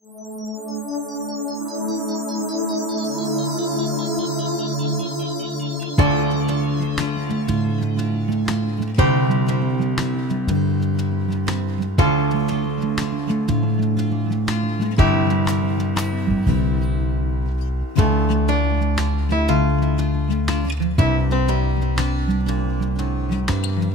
Música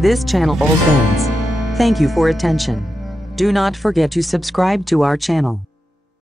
This channel all ends. Thank you for attention. Do not forget to subscribe to our channel.